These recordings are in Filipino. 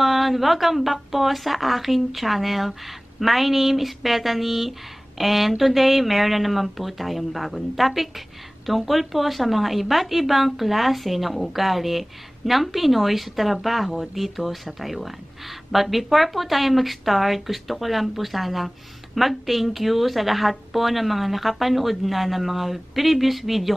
everyone! Welcome back po sa aking channel. My name is Bethany and today meron na naman po tayong bagong topic tungkol po sa mga iba't ibang klase ng ugali ng Pinoy sa trabaho dito sa Taiwan. But before po tayo mag-start, gusto ko lang po sanang mag-thank you sa lahat po ng mga nakapanood na ng mga previous video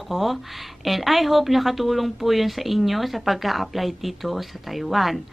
ko and I hope nakatulong po yun sa inyo sa pagka-apply dito sa Taiwan.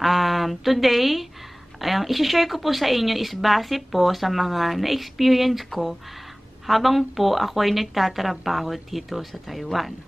Um, today, ang isi-share ko po sa inyo is base po sa mga na-experience ko habang po ako ay nagtatrabaho dito sa Taiwan.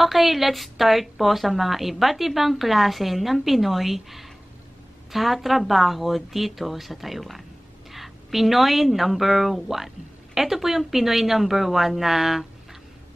Okay, let's start po sa mga iba't ibang klase ng Pinoy sa trabaho dito sa Taiwan. Pinoy number one. Ito po yung Pinoy number one na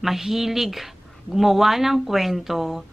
mahilig gumawa ng kwento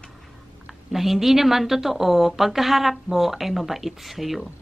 na hindi naman totoo pagkaharap mo ay mabait sa'yo.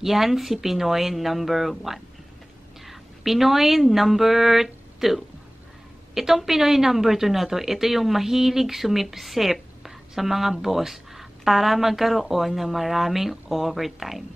Yan si Pinoy number 1. Pinoy number 2. Itong Pinoy number 2 na to, ito yung mahilig sumipsip sa mga boss para magkaroon ng maraming overtime.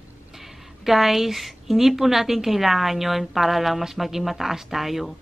Guys, hindi po natin kailangan yon para lang mas maging mataas tayo.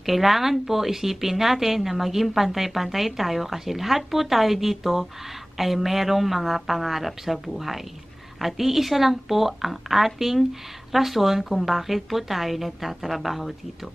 Kailangan po isipin natin na maging pantay-pantay tayo kasi lahat po tayo dito ay merong mga pangarap sa buhay. At iisa lang po ang ating rason kung bakit po tayo nagtatrabaho dito.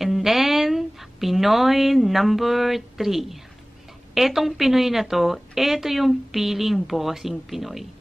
And then, Pinoy number 3. Etong Pinoy na to, ito yung feeling bossing Pinoy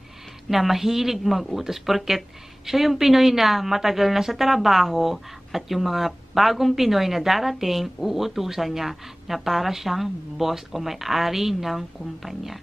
na mahilig mag-utos porket siya yung Pinoy na matagal na sa trabaho at yung mga bagong Pinoy na darating, uutusan niya na para siyang boss o may-ari ng kumpanya.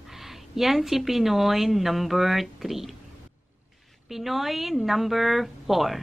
Yan si Pinoy number 3. Pinoy number 4.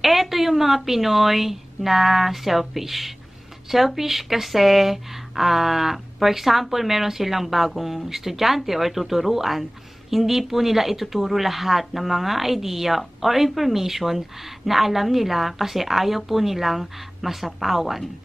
Ito yung mga Pinoy na selfish. Selfish kasi, uh, for example, meron silang bagong estudyante or tuturuan hindi po nila ituturo lahat ng mga idea or information na alam nila kasi ayaw po nilang masapawan.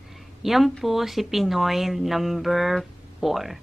Yan po si Pinoy number 4.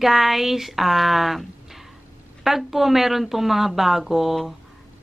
Guys, ah, uh, pag po meron pong mga bago,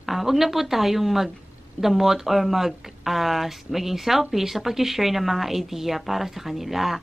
uh, wag na po tayong magdamot or mag, uh, maging selfish sa pag-share ng mga idea para sa kanila.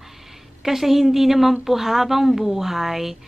Kasi hindi naman po habang buhay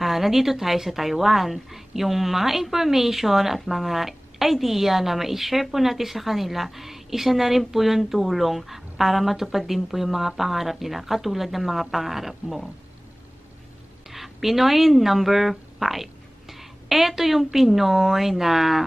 uh, nandito tayo sa Taiwan. Yung mga information at mga idea na ma-share po natin sa kanila, isa na rin po yung tulong para matupad din po yung mga pangarap nila, katulad ng mga pangarap mo. Pinoy number 5. Ito yung Pinoy na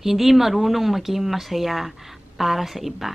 hindi marunong maging masaya para sa iba.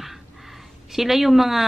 Sila yung mga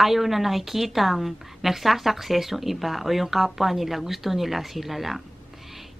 ayaw na nakikitang nagsasakses yung iba o yung kapwa nila, gusto nila sila lang.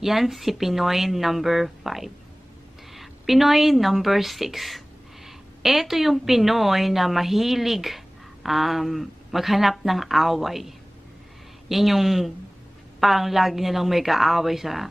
Yan si Pinoy number 5. Pinoy number 6. Ito yung Pinoy na mahilig um, maghanap ng away. Yan yung parang lagi nilang may kaaway sa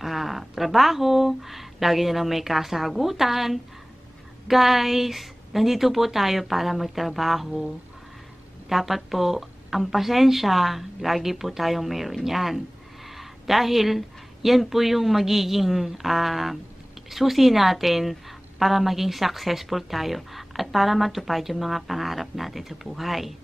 uh, trabaho, lagi nilang may kasagutan. Guys, nandito po tayo para magtrabaho dapat po, ang pasensya, lagi po tayong meron yan. Dahil, yan po yung magiging uh, susi natin para maging successful tayo at para matupad yung mga pangarap natin sa buhay.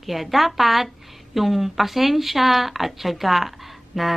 Kaya dapat, yung pasensya at syaga na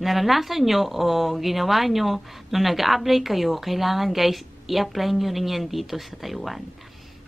naranasan nyo o ginawa nyo nung nag-a-apply kayo, kailangan guys, i-apply nyo rin yan dito sa Taiwan.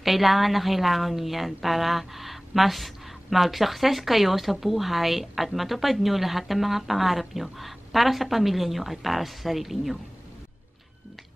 Kailangan na kailangan nyo yan para mas mag-success kayo sa buhay at matupad nyo lahat ng mga pangarap nyo para sa pamilya nyo at para sa sarili nyo.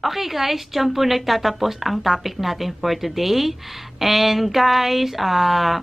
Okay guys, dyan po nagtatapos ang topic natin for today. And guys, uh,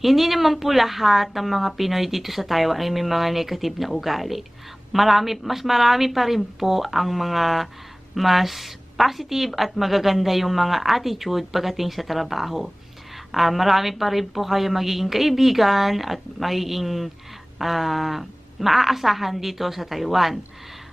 hindi naman po lahat ng mga Pinoy dito sa Taiwan ay may mga negative na ugali. Marami, mas marami pa rin po ang mga mas positive at magaganda yung mga attitude pagdating sa trabaho uh, marami pa rin po kayo magiging kaibigan at magiging uh, maaasahan dito sa Taiwan.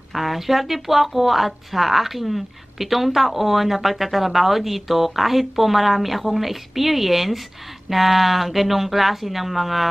Uh, swerte po ako at sa aking pitong taon na pagtatrabaho dito, kahit po marami akong na-experience na ganong klase ng mga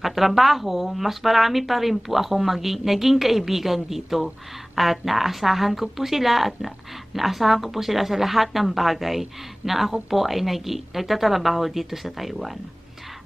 katrabaho, mas marami pa rin po akong maging, naging kaibigan dito. At naasahan ko po sila at na, naasahan ko po sila sa lahat ng bagay na ako po ay nag, nagtatrabaho dito sa Taiwan.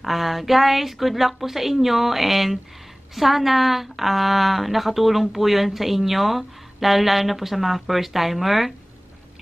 Uh, guys, good luck po sa inyo and sana uh, nakatulong po yun sa inyo, lalo-lalo na po sa mga first-timer.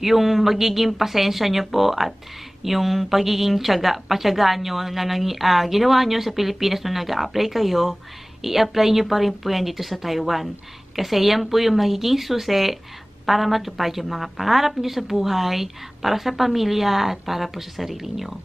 Yung magiging pasensya nyo po at yung pagiging tiyaga, patyaga nyo na uh, ginawa nyo sa Pilipinas nung nag-a-apply kayo, i-apply nyo pa rin po yan dito sa Taiwan. Kasi yan po yung magiging susi para matupad yung mga pangarap nyo sa buhay, para sa pamilya, at para po sa sarili nyo.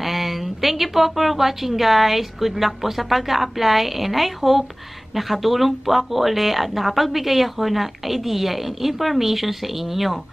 And thank you po for watching guys. Good luck po sa pag-apply and I hope nakatulong po ako uli at nakapagbigay ako ng idea and information sa inyo.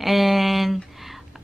And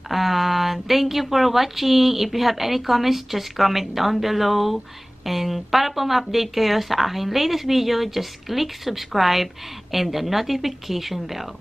Uh, thank you for watching. If you have any comments, just comment down below. And para po ma-update kayo sa aking latest video, just click subscribe and the notification bell.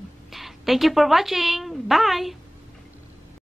Thank you for watching. Bye!